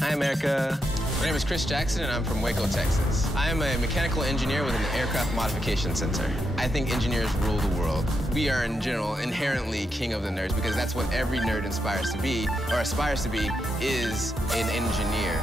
Hi, America. My name is Chris Jackson, and I'm from Waco, Texas. I am a mechanical engineer with an aircraft modification center. I think engineers rule the world. We are, in general, inherently king of the nerds because that's what every nerd inspires to be, or aspires to be, is an engineer.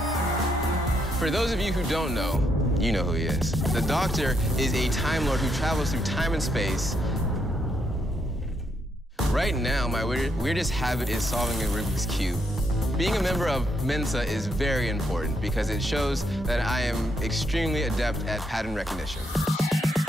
For those of you who don't know, you know who he is. The Doctor is a Time Lord who travels through time and space. Right now, my weird, weirdest habit is solving a Rubik's Cube. Being a member of Mensa is very important because it shows that I am extremely adept at pattern recognition.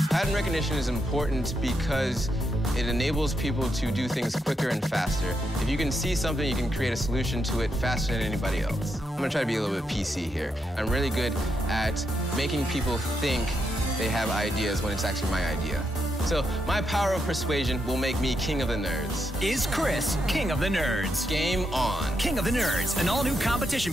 Pattern recognition is important because it enables people to do things quicker and faster. If you can see something, you can create a solution to it faster than anybody else. I'm gonna try to be a little bit PC here. I'm really good at making people think they have ideas when it's actually my idea. So my power of persuasion will make me king of the nerds. Is Chris king of the nerds? Game on. King of the Nerds, an all new competition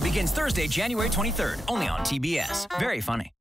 begins Thursday, January 23rd, only on TBS. Very funny.